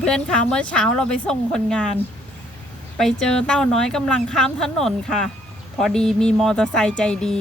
เพื่อนๆคะเมื่อเช้าเราไปส่งคนงาน ไปเจอเต้าน้อยกำลังข้ามถนนค่ะ พอดีมีมอเตอร์ไซค์ใจดี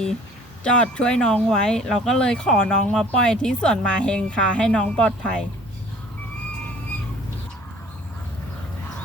จอดช่วยน้องไว้ เราก็เลยขอน้องมาปล่อยที่สวนมาเฮงค่ะ ให้น้องปลอดภัย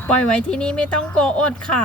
ปล่อยไว้ที่นี่ไม่ต้องโกอดค่ะ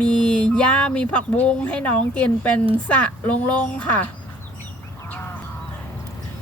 มีหญ้ามีผักบุ้งให้น้องกินเป็นสะโล่งๆค่ะ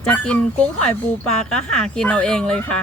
จะกินกุ้งหอยปูปลาก็หากินเอาเองเลยค่ะ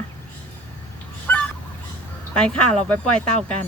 ไปค่ะเราไปปล่อยเต่ากัน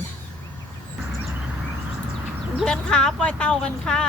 เพื่อนคะปล่อยเต่ากันค่ะ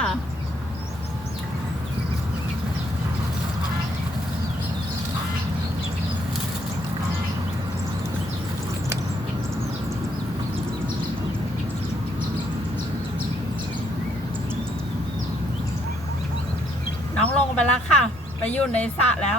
น้องลงไปแล้วค่ะ ไปอยู่ในสระแล้ว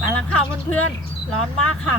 มาแล้วค่ะเพื่อนๆ ร้อนมากค่ะ